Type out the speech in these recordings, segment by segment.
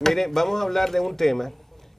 Mire, vamos a hablar de un tema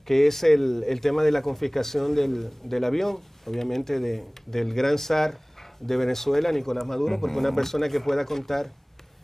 que es el, el tema de la confiscación del, del avión, obviamente de, del gran zar de Venezuela, Nicolás Maduro, porque una persona que pueda contar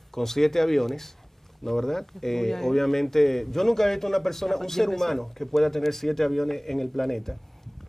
con siete aviones, ¿no verdad? Eh, obviamente, yo nunca he visto una persona, un ser humano que pueda tener siete aviones en el planeta.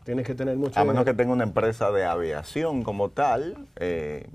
Tienes que tener mucho A menos dinero. que tenga una empresa de aviación como tal, eh,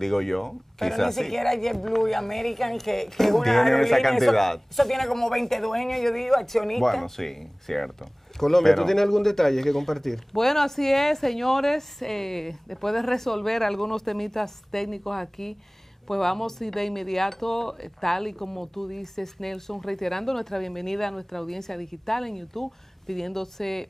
digo yo. Pero quizás ni sí. siquiera JetBlue y American, que, que es una Tienen esa aerolínea, eso- cantidad. Eso, tiene como 20 dueños, yo digo, accionistas. Bueno, sí, cierto. Colombia, Pero- ¿tú tienes algún detalle que compartir? Bueno, así es, señores. eh, después de resolver algunos temitas técnicos aquí, pues vamos y de inmediato, eh, tal y como tú dices, Nelson, reiterando nuestra bienvenida a nuestra audiencia digital en YouTube, pidiéndose,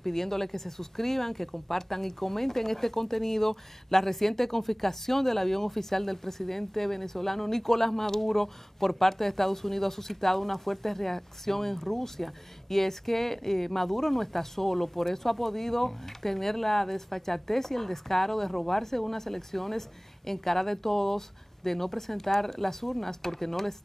pidiéndole que se suscriban, que compartan y comenten este contenido. La reciente confiscación del avión oficial del presidente venezolano Nicolás Maduro por parte de Estados Unidos ha suscitado una fuerte reacción en Rusia. Y es que eh, Maduro no está solo, por eso ha podido tener la desfachatez y el descaro de robarse unas elecciones en cara de todos, de no presentar las urnas porque no les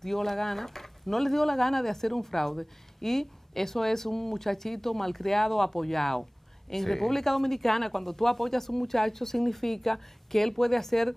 dio la gana, no les dio la gana de hacer un fraude. Y eso es un muchachito malcriado apoyado. En Sí. República Dominicana, cuando tú apoyas a un muchacho, significa que él puede hacer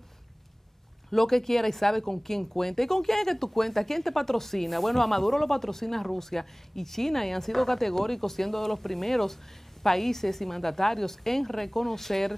lo que quiera y sabe con quién cuenta. ¿Y con quién es que tú cuentas? ¿Quién te patrocina? Bueno, a Maduro lo patrocina Rusia y China y han sido categóricos siendo de los primeros países y mandatarios en reconocer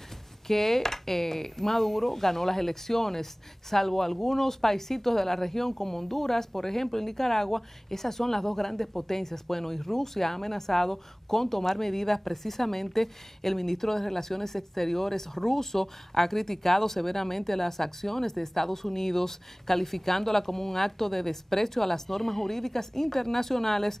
que eh, Maduro ganó las elecciones, salvo algunos paisitos de la región como Honduras, por ejemplo, y Nicaragua, esas son las dos grandes potencias. Bueno, y Rusia ha amenazado con tomar medidas precisamente. El ministro de Relaciones Exteriores ruso ha criticado severamente las acciones de Estados Unidos, calificándola como un acto de desprecio a las normas jurídicas internacionales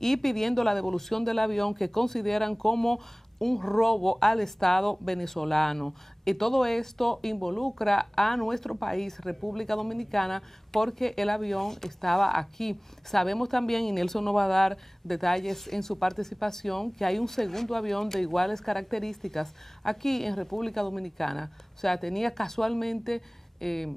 y pidiendo la devolución del avión que consideran como un robo al Estado venezolano. Y todo esto involucra a nuestro país, República Dominicana, porque el avión estaba aquí. Sabemos también, y Nelson nos va a dar detalles en su participación, que hay un segundo avión de iguales características aquí en República Dominicana. O sea, tenía casualmente... eh,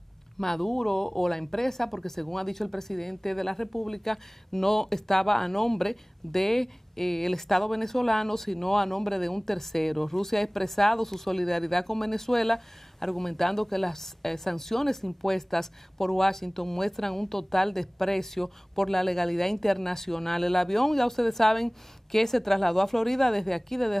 Maduro o la empresa, porque según ha dicho el presidente de la República, no estaba a nombre de eh, el Estado venezolano, sino a nombre de un tercero. Rusia ha expresado su solidaridad con Venezuela, argumentando que las eh, sanciones impuestas por Washington muestran un total desprecio por la legalidad internacional. El avión, ya ustedes saben, que se trasladó a Florida desde aquí, desde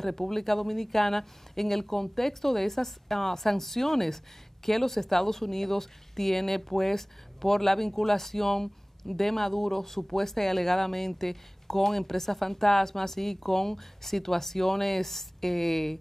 República Dominicana, en el contexto de esas ah, sanciones que los Estados Unidos tiene pues por la vinculación de Maduro supuesta y alegadamente con empresas fantasmas y con situaciones eh,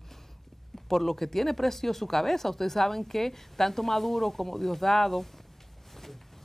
por lo que tiene precio su cabeza. Ustedes saben que tanto Maduro como Diosdado,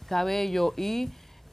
Cabello y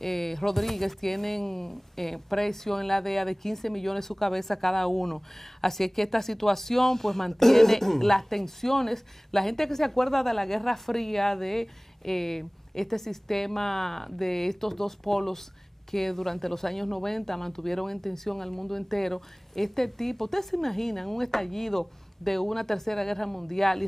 eh, Rodríguez tienen eh, precio en la DEA de 15 millones su cabeza cada uno. Así es que esta situación pues mantiene las tensiones. La gente que se acuerda de la Guerra Fría, de eh, este sistema de estos dos polos que durante los años 90 mantuvieron en tensión al mundo entero, este tipo, ¿ustedes se imaginan un estallido de una tercera guerra mundial y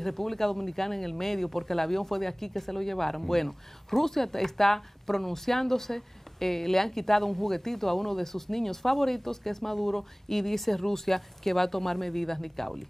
República Dominicana en el medio porque el avión fue de aquí que se lo llevaron? Bueno, Rusia está pronunciándose, eh, le han quitado un juguetito a uno de sus niños favoritos, que es Maduro, y dice Rusia que va a tomar medidas, Nicauli.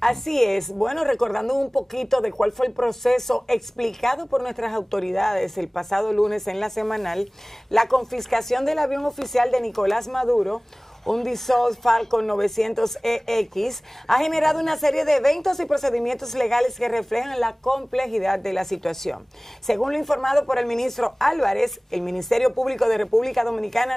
Así es. Bueno, recordando un poquito de cuál fue el proceso explicado por nuestras autoridades el pasado lunes en la semanal, la confiscación del avión oficial de Nicolás Maduro, un Dassault Falcon 900EX, ha generado una serie de eventos y procedimientos legales que reflejan la complejidad de la situación. Según lo informado por el ministro Álvarez, el Ministerio Público de República Dominicana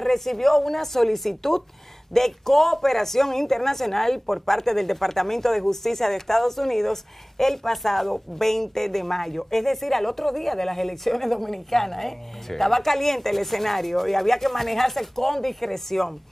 recibió una solicitud de cooperación internacional por parte del Departamento de Justicia de Estados Unidos el pasado 20 de mayo, es decir, al otro día de las elecciones dominicanas. ¿eh? Sí. Estaba caliente el escenario y había que manejarse con discreción.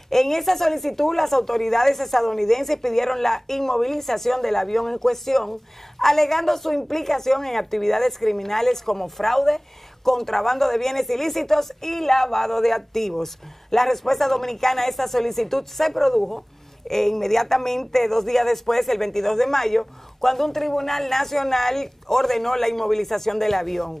En esa solicitud, las autoridades estadounidenses pidieron la inmovilización del avión en cuestión, alegando su implicación en actividades criminales como fraude, contrabando de bienes ilícitos y lavado de activos. La respuesta dominicana a esta solicitud se produjo eh, inmediatamente dos días después, el 22 de mayo, cuando un tribunal nacional ordenó la inmovilización del avión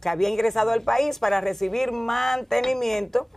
que había ingresado al país para recibir mantenimiento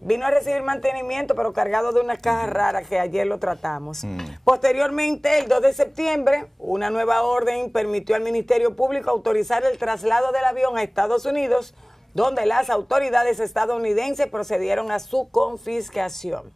Vino a recibir mantenimiento, pero cargado de una caja rara que ayer lo tratamos. Mm. Posteriormente, el 2 de septiembre, una nueva orden permitió al Ministerio Público autorizar el traslado del avión a Estados Unidos, donde las autoridades estadounidenses procedieron a su confiscación.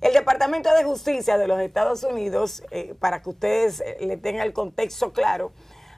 El Departamento de Justicia de los Estados Unidos, eh, para que ustedes eh, le tengan el contexto claro,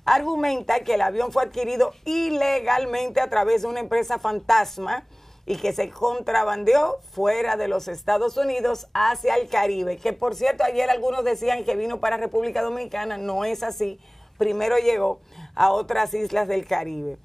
argumenta que el avión fue adquirido ilegalmente a través de una empresa fantasma y que se contrabandeó fuera de los Estados Unidos hacia el Caribe. Que por cierto, ayer algunos decían que vino para República Dominicana, no es así. Primero llegó a otras islas del Caribe.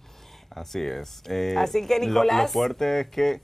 Así es. Eh, Así que, Nicolás- Lo, fuerte es que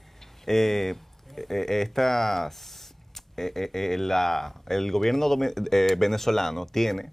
eh, eh, estas, eh, eh, la- el gobierno eh, venezolano tiene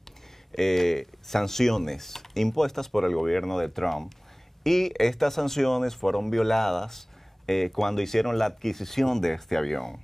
eh, sanciones impuestas por el gobierno de Trump y estas sanciones fueron violadas eh, cuando hicieron la adquisición de este avión.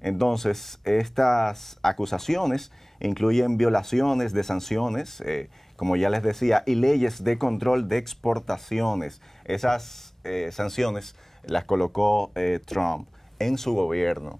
Entonces, estas acusaciones incluyen violaciones de sanciones, eh, como ya les decía, y leyes de control de exportaciones. Esas eh, sanciones las colocó Trump en su gobierno,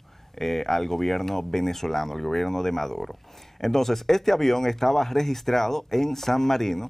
al gobierno venezolano, al gobierno de Maduro. Entonces, este avión estaba registrado en San Marino,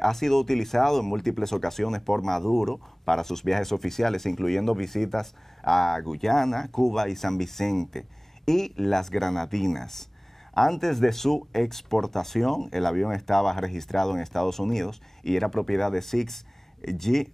ha sido utilizado en múltiples ocasiones por Maduro para sus viajes oficiales, incluyendo visitas a Guyana, Cuba y San Vicente, y las Granadinas. Antes de su exportación, el avión estaba registrado en Estados Unidos y era propiedad de Six G,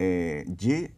eh,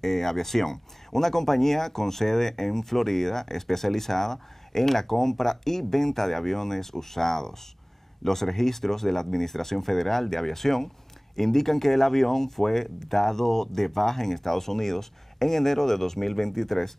eh, Aviación, una compañía con sede en Florida especializada en la compra y venta de aviones usados. Los registros de la Administración Federal de Aviación indican que el avión fue dado de baja en Estados Unidos en enero de 2023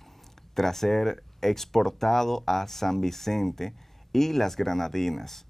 tras ser exportado a San Vicente y las Granadinas.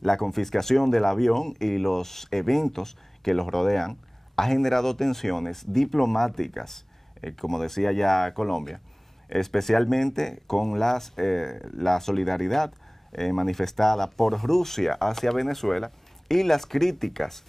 La confiscación del avión y los eventos que los rodean ha generado tensiones diplomáticas, eh, como decía ya Colombia, especialmente con las, eh, la solidaridad eh, manifestada por Rusia hacia Venezuela y las críticas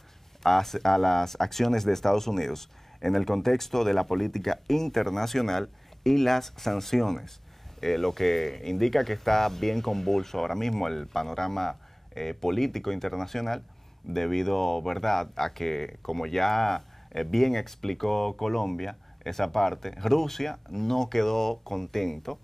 a las acciones de Estados Unidos en el contexto de la política internacional y las sanciones, eh, lo que indica que está bien convulso ahora mismo el panorama eh, político internacional debido, ¿verdad?, a que, como ya eh, bien explicó Colombia, esa parte, Rusia no quedó contento,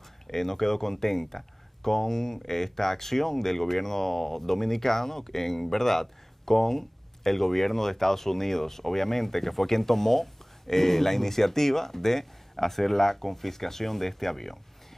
no quedó contenta con esta acción del gobierno dominicano, en verdad, con el gobierno de Estados Unidos, obviamente, que fue quien tomó eh, la iniciativa de hacer la confiscación de este avión.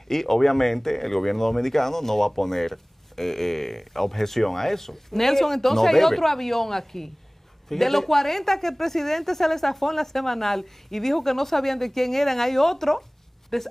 Y obviamente el gobierno dominicano no va a poner eh, eh, objeción a eso. Nelson, entonces No hay debe. otro avión aquí. Fíjate- De los 40 que el presidente se le zafó en la semanal y dijo que no sabían de quién eran, hay otro,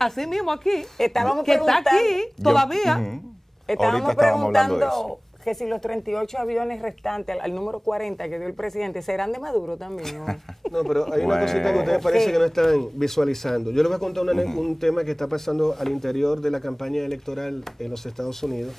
así mismo aquí, Estábamos que está aquí Yo- todavía. Ujú. Estábamos preguntando. Que si los 38 aviones restantes, al, al número 40 que dio el presidente, serán de Maduro también. ¿o? No, pero hay una cosita que ustedes parece que no están visualizando. Yo les voy a contar una- un tema que está pasando al interior de la campaña electoral en los Estados Unidos.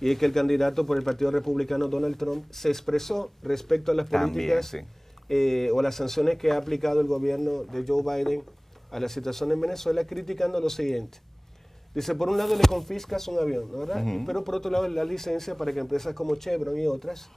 Y es que el candidato por el Partido Republicano, Donald Trump, se expresó respecto a las También, políticas sí. eh, o las sanciones que ha aplicado el gobierno de Joe Biden a la situación en Venezuela, criticando lo siguiente. Dice, por un lado le confiscas un avión, ¿no ¿verdad? Pero por otro lado le da licencia para que empresas como Chevron y otras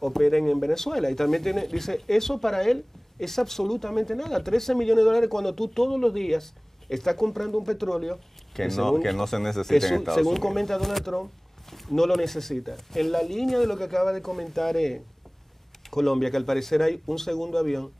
operen en Venezuela. Y también tiene, dice, eso para él es absolutamente nada. 13 millones de dólares cuando tú todos los días estás comprando un petróleo Que no- que no se necesita que en su- Estados según Unidos. comenta Donald Trump, no lo necesita. En la línea de lo que acaba de comentar eh, Colombia, que al parecer hay un segundo avión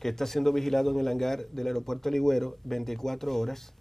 que está siendo vigilado en el hangar del aeropuerto Ligüero 24 horas,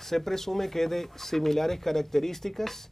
se presume que es de similares características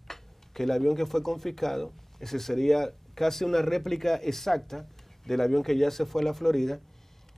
que el avión que fue confiscado. Ese sería casi una réplica exacta del avión que ya se fue a la Florida.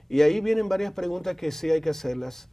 Y ahí vienen varias preguntas que sí hay que hacerlas.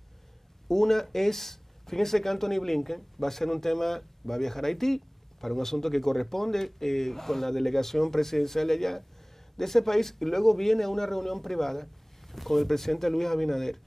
Una es, fíjense que Anthony Blinken va a ser un tema, va a viajar a Haití para un asunto que corresponde eh, con la delegación presidencial de allá, de ese país, y luego viene a una reunión privada con el presidente Luis Abinader.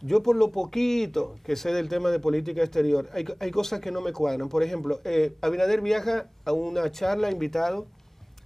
Yo por lo poquito que sé del tema de política exterior, hay, hay cosas que no me cuadran. Por ejemplo, eh, Abinader viaja a una charla invitado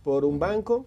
por un banco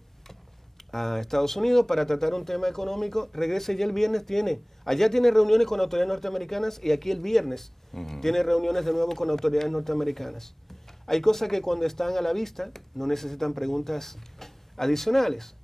a Estados Unidos para tratar un tema económico, regresa y ya el viernes tiene, allá tiene reuniones con autoridades norteamericanas y aquí el viernes tiene reuniones de nuevo con autoridades norteamericanas. Hay cosas que cuando están a la vista no necesitan preguntas adicionales.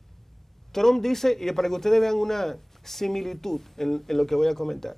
Trump dice, y para que ustedes vean una similitud en, lo que voy a comentar,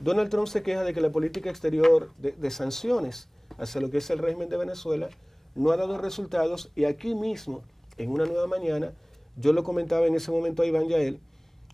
Donald Trump se queja de que la política exterior de, sanciones hacia lo que es el régimen de Venezuela no ha dado resultados y aquí mismo, en una nueva mañana, yo lo comentaba en ese momento a Iván Yael,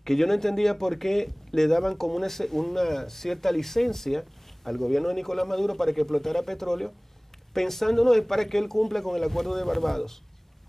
que yo no entendía por qué le daban como una, una cierta licencia al gobierno de Nicolás Maduro para que explotara petróleo, es para que él cumpla con el acuerdo de Barbados.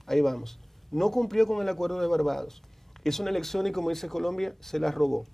Ahí vamos. No cumplió con el acuerdo de Barbados. Hizo una elección y como dice Colombia, se la robó.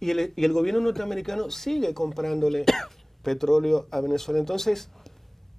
Y el, y el gobierno norteamericano sigue comprándole petróleo a Venezuela. Entonces,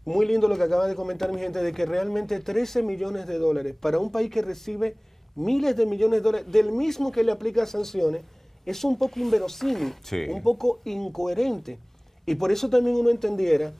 muy lindo lo que acaba de comentar mi gente, de que realmente 13 millones de dólares para un país que recibe miles de millones de dólares del mismo que le aplica sanciones, es un poco inverosímil, un poco incoherente. Y por eso también uno entendiera,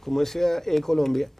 como decía eh, Colombia,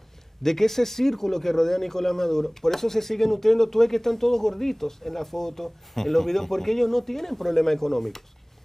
de que ese círculo que rodea a Nicolás Maduro, por eso se sigue nutriendo, tú ves que están todos gorditos en la foto, en los videos, porque ellos no tienen problemas económicos.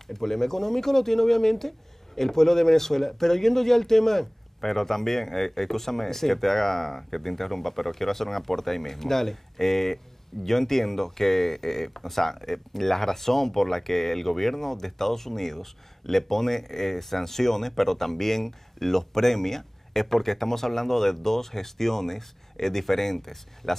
El problema económico lo tiene obviamente el pueblo de Venezuela. Pero yendo ya al tema pero también, eh, escúchame que te haga, que te interrumpa, pero quiero hacer un aporte ahí mismo. Dale. Eh, yo entiendo que, eh, o sea, eh, la razón por la que el gobierno de Estados Unidos le pone sanciones, pero también los premia, es porque estamos hablando de dos gestiones eh, diferentes. Las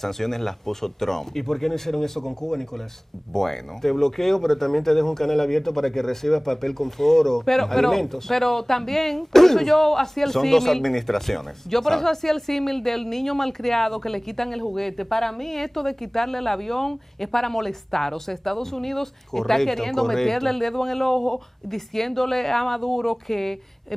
sanciones las puso Trump. ¿Y por qué no hicieron eso con Cuba, Nicolás? Bueno. Te bloqueo, pero también te dejo un canal abierto para que recibas papel con foro, pero, alimentos. Pero, también, por eso yo hacía el Son dos administraciones. Yo por eso hacía el símil del niño malcriado que le quitan el juguete. Para mí esto de quitarle el avión es para molestar. O sea, Estados Unidos está queriendo meterle el dedo en el ojo diciéndole a Maduro que eh,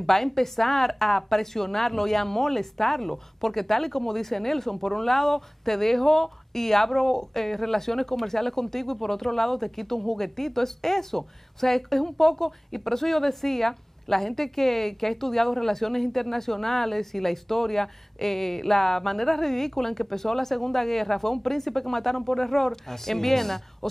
va a empezar a presionarlo y a molestarlo, porque tal y como dice Nelson, por un lado te dejo y abro eh, relaciones comerciales contigo y por otro lado te quito un juguetito, es eso, o sea, es, un poco, y por eso yo decía, la gente que, ha estudiado relaciones internacionales y la historia, eh, la manera ridícula en que empezó la Segunda Guerra fue un príncipe que mataron por error en Viena. O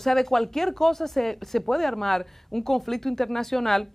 sea, de cualquier cosa se, se puede armar un conflicto internacional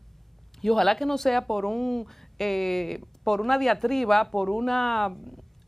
y ojalá que no sea por un eh, por una diatriba, por una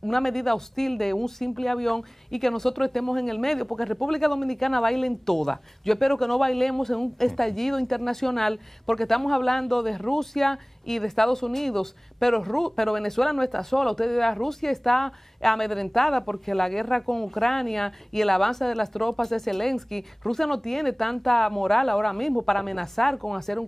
una medida hostil de un simple avión y que nosotros estemos en el medio, porque República Dominicana bailen toda. Yo espero que no bailemos en un estallido internacional, porque estamos hablando de Rusia y de Estados Unidos, pero, pero Venezuela no está sola. Usted dirá, Rusia está amedrentada porque la guerra con Ucrania y el avance de las tropas de Zelensky, Rusia no tiene tanta moral ahora mismo para amenazar con hacer un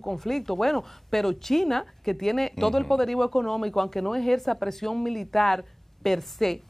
conflicto. Bueno, pero China, que tiene todo el poderío económico, aunque no ejerza presión militar, per se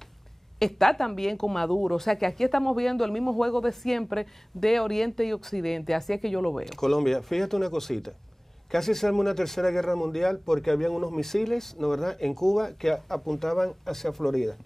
está también con Maduro. O sea que aquí estamos viendo el mismo juego de siempre de Oriente y Occidente. Así es que yo lo veo. Colombia, fíjate una cosita. Casi se armó una tercera guerra mundial porque habían unos misiles, ¿no verdad?, en Cuba que apuntaban hacia Florida.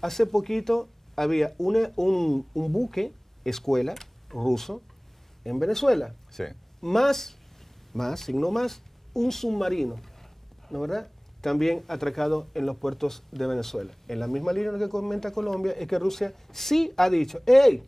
Hace poquito había una, un, un, buque, escuela, ruso, en Venezuela. Sí. Más, más, signo más, un submarino, ¿no verdad?, también atracado en los puertos de Venezuela. En la misma línea que comenta Colombia es que Rusia sí ha dicho, hey,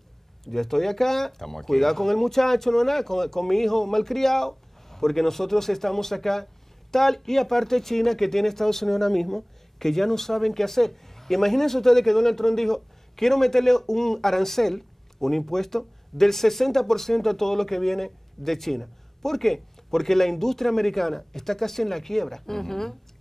yo estoy acá, cuidado con el muchacho, no nada, con, mi hijo malcriado, porque nosotros estamos acá, tal, y aparte China que tiene Estados Unidos ahora mismo, que ya no saben qué hacer. Imagínense ustedes que Donald Trump dijo, quiero meterle un arancel, un impuesto, del 60% a todo lo que viene de China. ¿Por qué? Porque la industria americana está casi en la quiebra.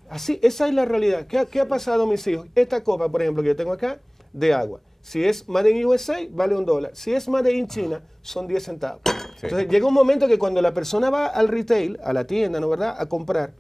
Así, esa es la realidad. ¿Qué, ha pasado, mis hijos? Esta copa, por ejemplo, que yo tengo acá, de agua. Si es Made in USA, vale un dólar. Si es Made in China, son 10 centavos. Entonces, llega un momento que cuando la persona va al retail, a la tienda, ¿no verdad?, a comprar,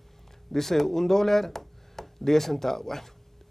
dice un dólar, 10 centavos. Bueno,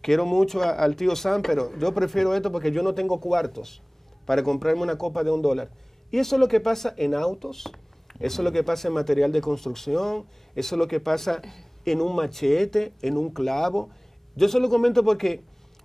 quiero mucho al tío Sam, pero yo prefiero esto porque yo no tengo cuartos para comprarme una copa de un dólar. Y eso es lo que pasa en autos, eso es lo que pasa en material de construcción, eso es lo que pasa en un machete, en un clavo. Yo se lo comento porque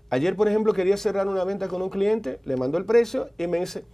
ayer, por ejemplo, quería cerrar una venta con un cliente, le mandó el precio y me dice,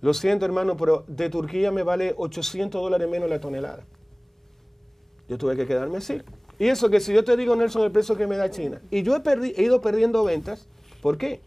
lo siento hermano, pero de Turquía me vale 800 dólares menos la tonelada. Yo tuve que quedarme así. Y eso que si yo te digo, Nelson, el precio que me da China. Y yo he, he ido perdiendo ventas. ¿Por qué?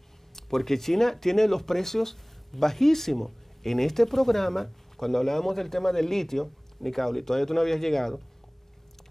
Porque China tiene los precios bajísimos. En este programa, cuando hablábamos del tema del litio, Nicauli, todavía tú no habías llegado,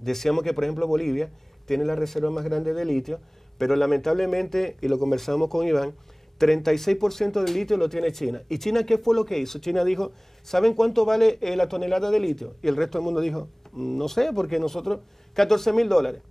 decíamos que, por ejemplo, Bolivia tiene la reserva más grande de litio, pero lamentablemente, y lo conversamos con Iván, 36% del litio lo tiene China. ¿Y China qué fue lo que hizo? China dijo, ¿saben cuánto vale eh, la tonelada de litio? Y el resto del mundo dijo, no sé, porque nosotros, 14 mil dólares.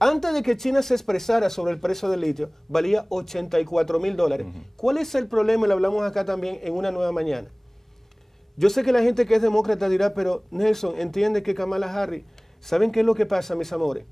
Antes de que China se expresara sobre el precio del litio, valía 84 mil dólares. ¿Cuál es el problema? Lo hablamos acá también en una nueva mañana. Yo sé que la gente que es demócrata dirá, pero Nelson, entiende que Kamala Harris, ¿saben qué es lo que pasa, mis amores?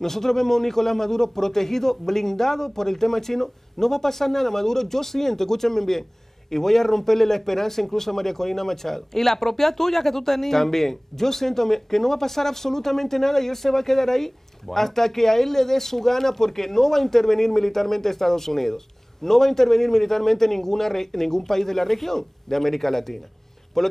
Nosotros vemos a un Nicolás Maduro protegido, blindado por el tema chino. No va a pasar nada, Maduro. Yo siento, escúchenme bien, y voy a romperle la esperanza incluso a María Corina Machado. Y la propia tuya que tú tenías. También. Yo siento que no va a pasar absolutamente nada y él se va a quedar ahí hasta que a él le dé su gana porque no va a intervenir militarmente Estados Unidos. No va a intervenir militarmente ninguna ningún país de la región de América Latina. Por lo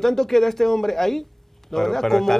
tanto, queda este hombre ahí pero, está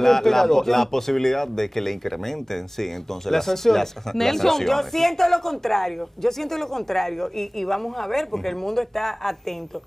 la, posibilidad de que le incrementen, sí, entonces las, sanciones. Nelson, yo siento lo contrario, yo siento lo contrario y, vamos a ver porque el mundo está atento.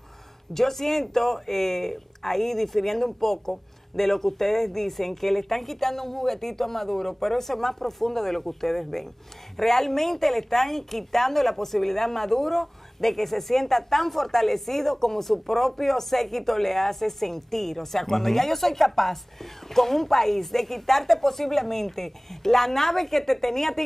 Yo siento, eh, ahí difiriendo un poco de lo que ustedes dicen, que le están quitando un juguetito a Maduro, pero eso es más profundo de lo que ustedes ven. Realmente le están quitando la posibilidad a Maduro de que se sienta tan fortalecido como su propio séquito le hace sentir. O sea, cuando ya yo soy capaz con un país de quitarte posiblemente la nave que te tenía a ti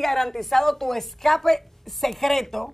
garantizado tu escape secreto,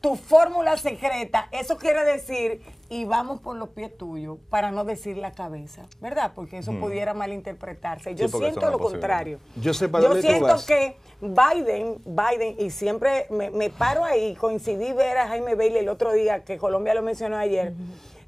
tu fórmula secreta, eso quiere decir, y vamos por los pies tuyos, para no decir la cabeza, ¿verdad? Porque eso pudiera malinterpretarse. Yo siento lo contrario. Yo, sé Yo siento que Biden, Biden, y siempre me, paro ahí, coincidí ver a Jaime Bailey el otro día, que Colombia lo mencionó ayer.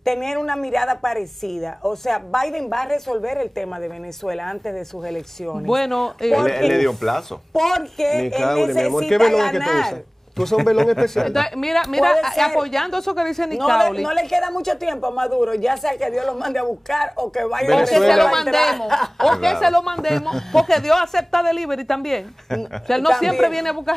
tener una mirada parecida. O sea, Biden va a resolver el tema de Venezuela antes de sus elecciones. Bueno, eh, él, le dio plazo. Porque él necesita ganar. Tú un velón especial. mira, mira, apoyando eso que dice Nicauli. No, le, queda mucho tiempo a Maduro, ya sea que Dios lo mande a buscar o que vaya a O que se lo mandemos. O que se lo mandemos, porque Dios acepta delivery también. O sea, él no siempre viene a buscar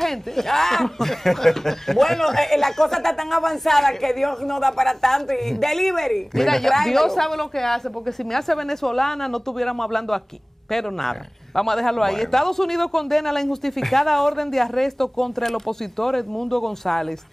gente. Ah. bueno, eh, eh, la cosa está tan avanzada que Dios no da para tanto. Y delivery. Mira, Dios sabe lo que hace, porque si me hace venezolana, no estuviéramos hablando aquí. Pero nada. Vamos a dejarlo ahí. Estados Unidos condena la injustificada orden de arresto contra el opositor Edmundo González.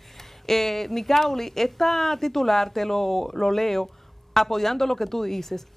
Eh, Nicauli, esta titular, te lo, lo leo, apoyando lo que tú dices.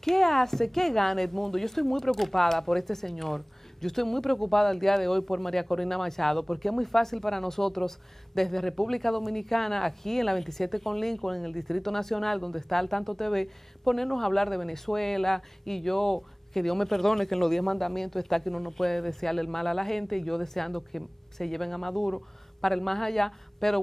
¿Qué hace, qué gana Edmundo? Yo estoy muy preocupada por este señor. Yo estoy muy preocupada el día de hoy por María Corina Machado, porque es muy fácil para nosotros, desde República Dominicana, aquí en la 27 con Lincoln, en el Distrito Nacional, donde está el Tanto TV, ponernos a hablar de Venezuela y yo que Dios me perdone que en los diez mandamientos está que uno no puede desearle el mal a la gente y yo deseando que se lleven a Maduro para el más allá, pero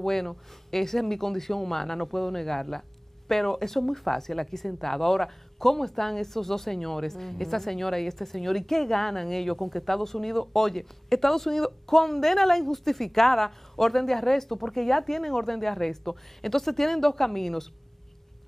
bueno, esa es mi condición humana, no puedo negarla. Pero eso es muy fácil aquí sentado. Ahora, ¿cómo están estos dos señores, esta señora y este señor? ¿Y qué ganan ellos con que Estados Unidos, oye, Estados Unidos condena la injustificada orden de arresto, porque ya tienen orden de arresto. Entonces tienen dos caminos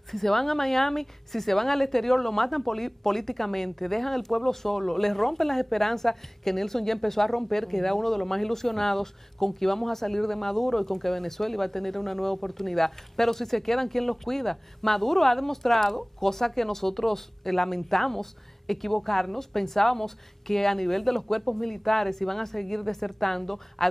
si se van a Miami, si se van al exterior, lo matan políticamente, dejan el pueblo solo, les rompen las esperanzas que Nelson ya empezó a romper, que era uno de los más ilusionados con que íbamos a salir de Maduro y con que Venezuela iba a tener una nueva oportunidad. Pero si se quedan, ¿quién los cuida? Maduro ha demostrado, cosa que nosotros eh, lamentamos, equivocarnos, pensábamos que a nivel de los cuerpos militares iban a seguir desertando, ha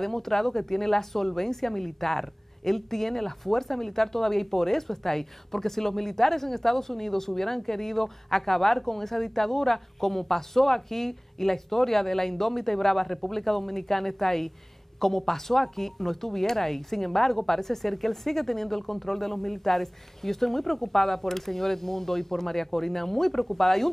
demostrado que tiene la solvencia militar él tiene la fuerza militar todavía y por eso está ahí. Porque si los militares en Estados Unidos hubieran querido acabar con esa dictadura, como pasó aquí, y la historia de la indómita y brava República Dominicana está ahí, como pasó aquí, no estuviera ahí. Sin embargo, parece ser que él sigue teniendo el control de los militares. Y yo estoy muy preocupada por el señor Edmundo y por María Corina, muy preocupada. Hay un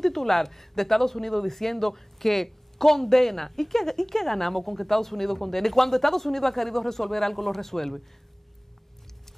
titular de Estados Unidos diciendo que condena. ¿Y qué, ¿Y qué ganamos con que Estados Unidos condene? Y cuando Estados Unidos ha querido resolver algo, lo resuelve.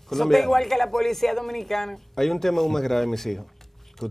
Colombia, igual que la policía dominicana. Hay un tema aún más grave, mis hijos.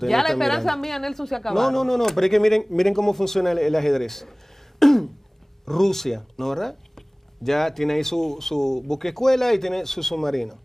ya la esperanza mía, Nelson, se acabó. No, no, no, no, pero es que miren, miren cómo funciona el, ajedrez. Rusia, ¿no verdad? Ya tiene ahí su, su buque escuela y tiene su submarino.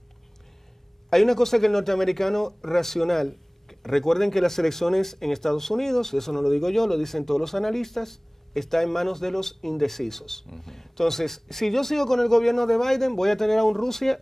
Hay una cosa que el norteamericano racional, recuerden que las elecciones en Estados Unidos, eso no lo digo yo, lo dicen todos los analistas, está en manos de los indecisos. Entonces, si yo sigo con el gobierno de Biden, voy a tener a un Rusia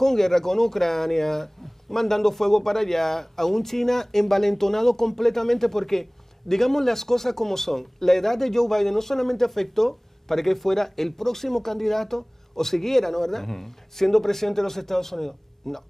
con guerra con Ucrania, mandando fuego para allá, a un China envalentonado completamente porque, digamos las cosas como son, la edad de Joe Biden no solamente afectó para que fuera el próximo candidato o siguiera, ¿no verdad? Siendo presidente de los Estados Unidos. No.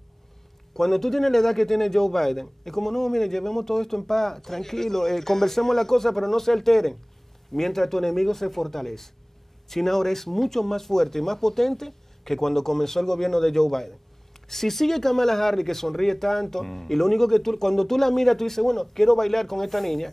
Cuando tú tienes la edad que tiene Joe Biden, es como, no, mire, llevemos todo esto en paz, tranquilo, eh, conversemos la cosa, pero no se alteren, mientras tu enemigo se fortalece. China ahora es mucho más fuerte y más potente que cuando comenzó el gobierno de Joe Biden. Si sigue Kamala Harris, que sonríe tanto, y lo único que tú, cuando tú la miras, tú dices, bueno, quiero bailar con esta niña,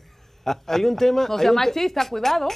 hay un tema... No hay sea un te- machista, cuidado.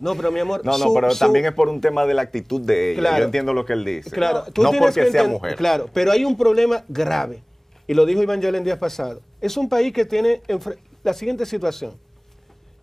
No, pero mi amor... No, no, su- pero su- también es por un tema de la actitud de ella. Claro. Yo entiendo lo que él dice. Claro, no tú tienes porque que sea mujer. Claro, pero hay un problema grave. Y lo dijo Iván Yala el día pasado. Es un país que tiene enfre- la siguiente situación.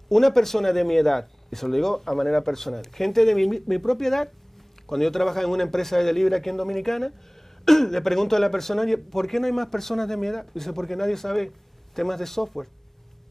Una persona de mi edad, y se lo digo a manera personal, gente de mi, mi propia edad, cuando yo trabajaba en una empresa de delivery aquí en Dominicana, le pregunto a la persona, "Oye, ¿por qué no hay más personas de mi edad? Dice, porque nadie sabe temas de software.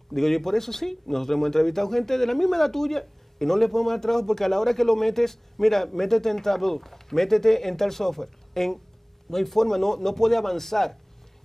Digo yo, por eso sí, nosotros hemos entrevistado gente de la misma edad tuya y no le podemos dar trabajo porque a la hora que lo metes, mira, métete en Tableau, métete en tal software, no hay forma, no, no puede avanzar.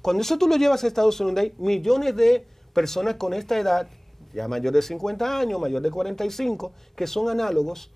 Cuando eso tú lo llevas a Estados Unidos, hay millones de personas con esta edad, ya mayor de 50 años, mayor de 45, que son análogos.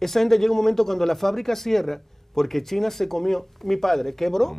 Esa gente llega un momento cuando la fábrica cierra, porque China se comió, mi padre quebró,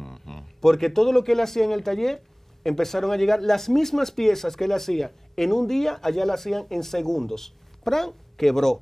porque todo lo que él hacía en el taller, empezaron a llegar las mismas piezas que él hacía en un día, allá la hacían en segundos. ¡Pran! Quebró.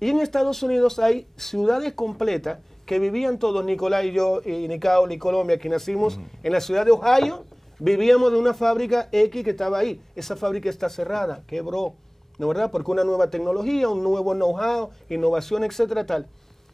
Y en Estados Unidos hay ciudades completas que vivían todos, Nicolás y yo, y Nicao, y Colombia, que nacimos en la ciudad de Ohio, vivíamos de una fábrica X que estaba ahí. Esa fábrica está cerrada, quebró, ¿no verdad? Porque una nueva tecnología, un nuevo know-how, innovación, etcétera, tal.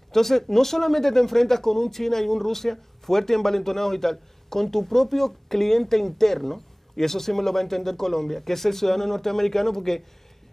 Entonces, no solamente te enfrentas con un China y un Rusia fuerte y envalentonados y tal, con tu propio cliente interno, y eso sí me lo va a entender Colombia, que es el ciudadano norteamericano, porque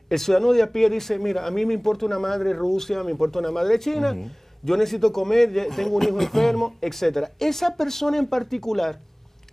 el ciudadano de a pie dice, mira, a mí me importa una madre Rusia, me importa una madre China, yo necesito comer, tengo un hijo enfermo, etcétera. Esa persona en particular,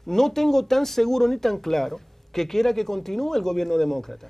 no tengo tan seguro ni tan claro que quiera que continúe el gobierno demócrata.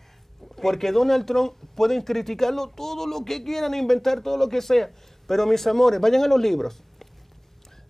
Porque Donald Trump pueden criticarlo todo lo que quieran, inventar todo lo que sea. Pero mis amores, vayan a los libros.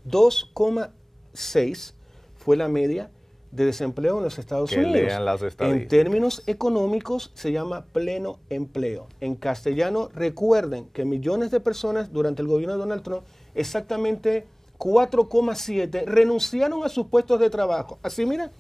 2,6 fue la media de desempleo en los Estados Que Unidos. lean las en términos económicos se llama pleno empleo. En castellano, recuerden que millones de personas durante el gobierno de Donald Trump, exactamente 4,7, renunciaron a sus puestos de trabajo. Así, mira,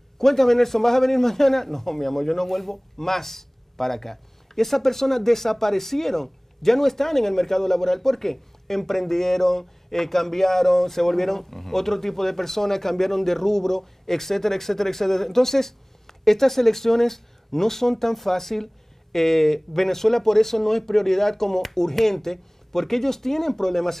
Cuéntame, Nelson, ¿vas a venir mañana? No, mi amor, yo no vuelvo más para acá. Y esas personas desaparecieron, ya no están en el mercado laboral. ¿Por qué? Emprendieron, eh, cambiaron, se volvieron otro tipo de personas, cambiaron de rubro, etcétera, etcétera, etcétera. Entonces, estas elecciones no son tan fácil. Eh, Venezuela por eso no es prioridad como urgente, porque ellos tienen problemas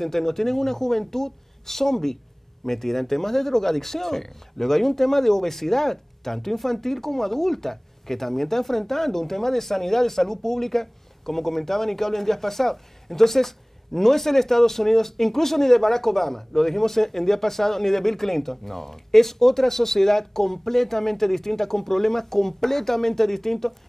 internos, tienen una juventud zombie metida en temas de drogadicción. Sí. Luego hay un tema de obesidad, tanto infantil como adulta, que también está enfrentando, un tema de sanidad, de salud pública, como comentaba Nicole en días pasados. Entonces, no es el Estados Unidos, incluso ni de Barack Obama, lo dijimos en, en días pasados, ni de Bill Clinton. No. Es otra sociedad completamente distinta, con problemas completamente distintos,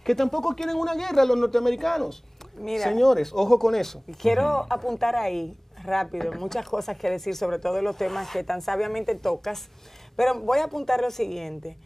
que tampoco quieren una guerra los norteamericanos. Mira. Señores, ojo con eso. Quiero apuntar ahí rápido, muchas cosas que decir sobre todos los temas que tan sabiamente tocas, pero voy a apuntar lo siguiente.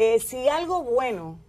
Eh, si algo bueno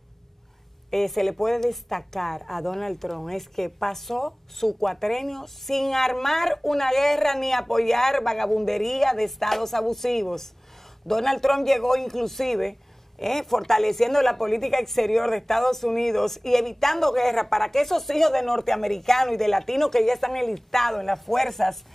eh, se le puede destacar a Donald Trump es que pasó su cuatrenio sin armar una guerra ni apoyar vagabundería de estados abusivos. Donald Trump llegó inclusive eh, fortaleciendo la política exterior de Estados Unidos y evitando guerra para que esos hijos de norteamericanos y de latinos que ya están enlistados en las fuerzas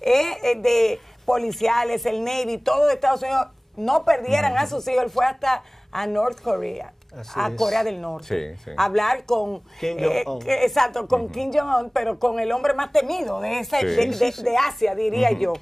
eh, de policiales, el Navy, todo de Estados Unidos, no perdieran a sus hijos. Él fue hasta a North Korea, Así a es. Corea del Norte, Sí, sí. hablar con Kim eh, exacto, con Kim Jong-un, pero con el hombre más temido de, esa, Sí. de, de- de Asia, diría yo.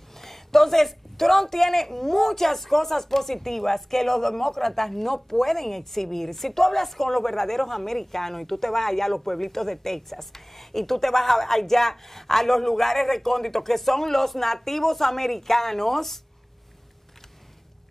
Entonces, Trump tiene muchas cosas positivas que los demócratas no pueden exhibir. Si tú hablas con los verdaderos americanos y tú te vas allá a los pueblitos de Texas y tú te vas allá a los lugares recónditos que son los nativos americanos,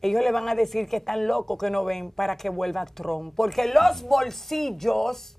ellos le van a decir que están locos que no ven para que vuelva Trump. Porque los bolsillos,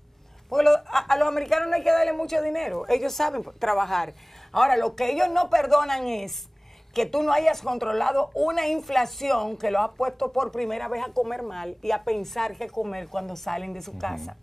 porque a, a los americanos no hay que darle mucho dinero, ellos saben trabajar. Ahora, lo que ellos no perdonan es que tú no hayas controlado una inflación que lo ha puesto por primera vez a comer mal y a pensar que comer cuando salen de su casa.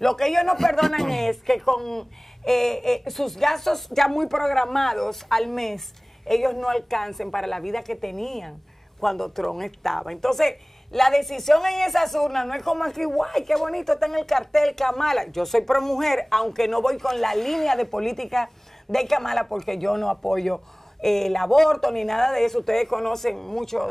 Lo que ellos no perdonan es que con eh, eh, sus gastos ya muy programados al mes, ellos no alcancen para la vida que tenían cuando Trump estaba. Entonces, la decisión en esas urnas no es como aquí, guay, qué bonito está en el cartel Kamala. Yo soy pro mujer, aunque no voy con la línea de política de Kamala porque yo no apoyo el aborto ni nada de eso. Ustedes conocen mucho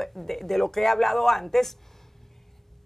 de lo que he hablado antes.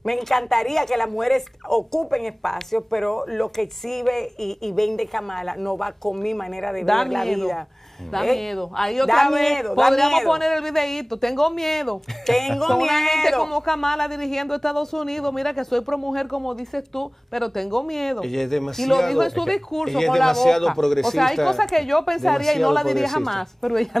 Me encantaría que las mujeres ocupen espacios, pero lo que exhibe y, vende Kamala no va con mi manera de ver la vida. Da ¿Eh? miedo. Ahí otra vez podríamos poner el videíto. Tengo miedo. Tengo miedo. Una gente como Kamala dirigiendo Estados Unidos. Mira que soy pro mujer, como dices tú, pero tengo miedo. Ella es demasiado, y lo dijo en su discurso ella con es demasiado la Progresista, o sea, hay cosas que yo pensaría y no la diría jamás, pero ella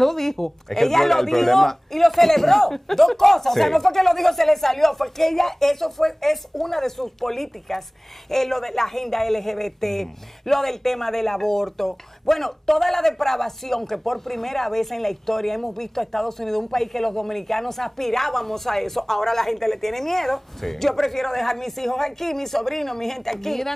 lo dijo. ella lo dijo y lo celebró. Dos cosas. O sea, no fue que lo dijo, se le salió. Fue que ella, eso fue, es una de sus políticas. Eh, lo de la agenda LGBT, lo del tema del aborto. Bueno, toda la depravación que por primera vez en la historia hemos visto a Estados Unidos, un país que los dominicanos aspirábamos a eso, ahora la gente le tiene miedo. Yo prefiero dejar mis hijos aquí, mis sobrinos, mi gente aquí. Mira,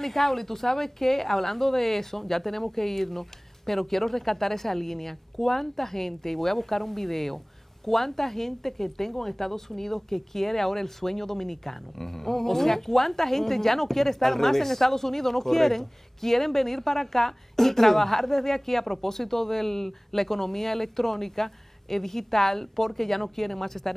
Nicauli, tú sabes que hablando de eso, ya tenemos que irnos, pero quiero rescatar esa línea. ¿Cuánta gente, y voy a buscar un video, cuánta gente que tengo en Estados Unidos que quiere ahora el sueño dominicano. O sea, cuánta gente ya no quiere estar más en Estados Unidos, no quieren, quieren venir para acá y trabajar desde aquí a propósito de la economía electrónica. Eh, digital porque ya no quieren más estar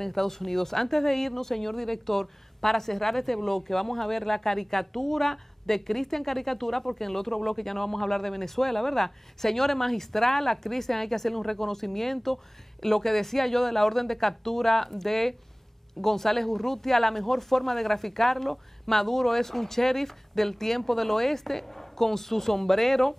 en Estados Unidos. Antes de irnos, señor director, para cerrar este bloque, vamos a ver la caricatura de Cristian Caricatura, porque en el otro bloque ya no vamos a hablar de Venezuela, ¿verdad? Señores magistral, a Cristian hay que hacerle un reconocimiento. Lo que decía yo de la orden de captura de González Urrutia, la mejor forma de graficarlo, Maduro es un sheriff del tiempo del oeste, con su sombrero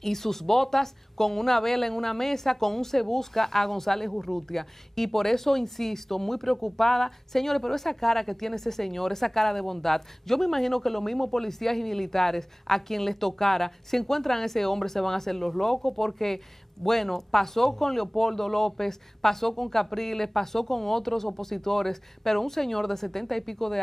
y sus botas con una vela en una mesa, con un se busca a González Urrutia. Y por eso insisto, muy preocupada, señores, pero esa cara que tiene ese señor, esa cara de bondad, yo me imagino que los mismos policías y militares a quien les tocara, si encuentran a ese hombre se van a hacer los locos porque bueno, pasó con Leopoldo López, pasó con Capriles, pasó con otros opositores, pero un señor de setenta y pico de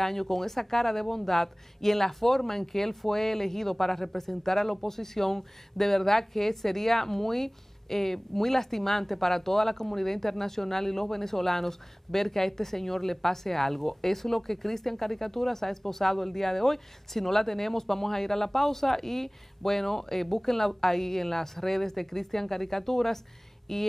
años con esa cara de bondad y en la forma en que él fue elegido para representar a la oposición, de verdad que sería muy eh, muy lastimante para toda la comunidad internacional y los venezolanos ver que a este señor le pase algo. Es lo que Cristian Caricaturas ha esposado el día de hoy. Si no la tenemos, vamos a ir a la pausa y bueno, eh, búsquenla ahí en las redes de Cristian Caricaturas y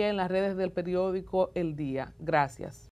en las redes del periódico El Día. Gracias.